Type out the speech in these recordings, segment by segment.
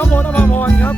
น้องโมนอภพรครับ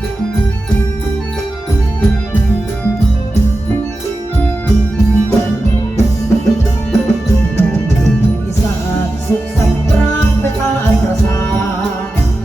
สุขสันต์รักไปตามประสา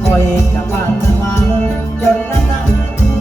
คอยกับบ้านทั้นน้นนั้น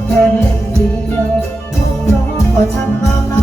แค่เล่นเดียวทุกร้องก็ช่างงามน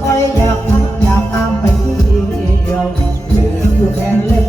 คอยอยากทักอยากตามไปเที่ยวดูแค่เล่น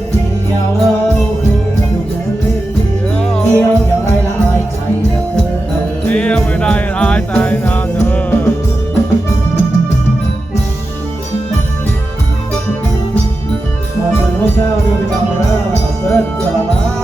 ไม่ได้อายตายนาเธอมาเป็นพวกเจ้าดูดีกันแล้วเสร็จจะละ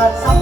I'll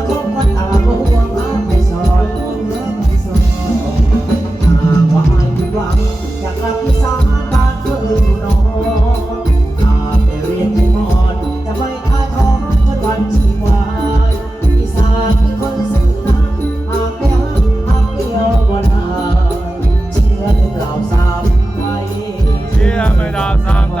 ไม่ดัสามใจ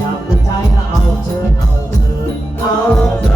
อยากเป็นใจก็เอาเธอเอาเธอเอาเชิ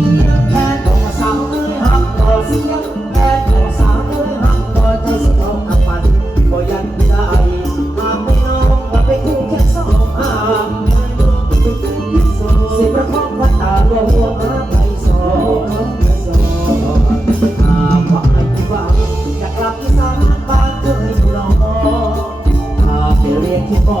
ยงที่ปอ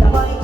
จะไม่